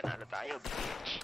Panalo tayo, bitch.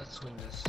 Let's win this.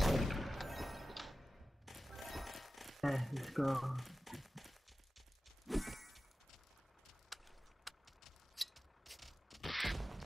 Yeah, let's go.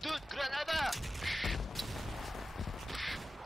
Dude, granada!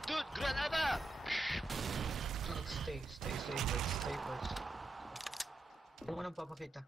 Dude, granada! Let's stay, stay, stay first, stay first. Huwag mo nang papakita.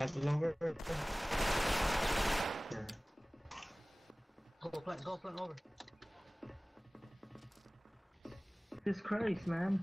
At longer. Yeah. Go plant, go plant over. Jesus Christ, man.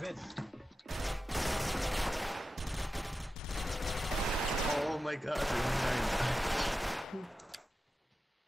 Red. Oh my god, rewind.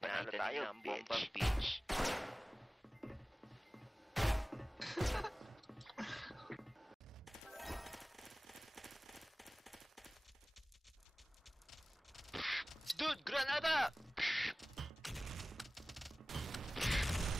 Panalo tayo, bitch. bitch. Dude, granada!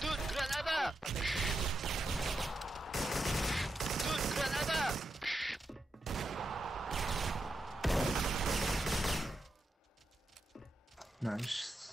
Dude, granada! Dude, granada! Nice.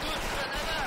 Dude, granada!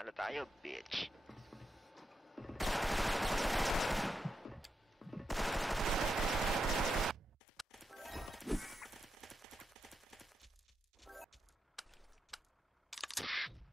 Panalo tayo, bitch.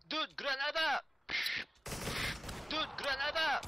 Dude, granada! Dude, granada!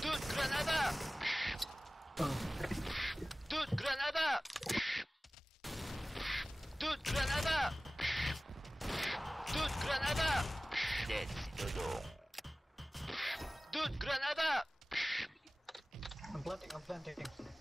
Dude, granada! Oh, Dude, granada! Dude, granada! Dude, granada! Dead si Dude, granada! I'm planting, I'm planting.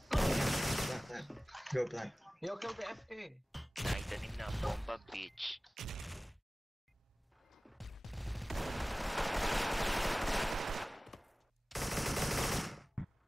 Plant, plant. Go plant. Yo, kill the FK. Naitanim na ang bomba, bitch.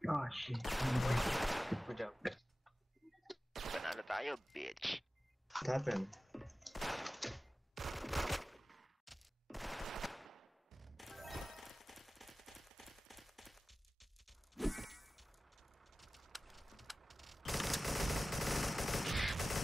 oh shit. Good job. Panalo tayo, bitch. What happened?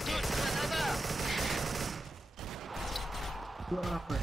Dude, granada! Go upper. Dude, granada!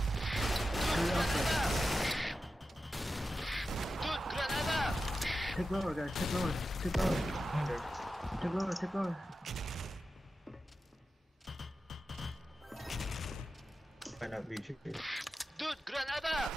Dude, granada! Take lower, guys. Take lower. Take lower. Take lower. Take lower. Why not it? Dude, granada!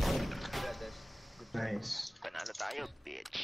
You got this. Good. Nice. Panalo tayo, bitch.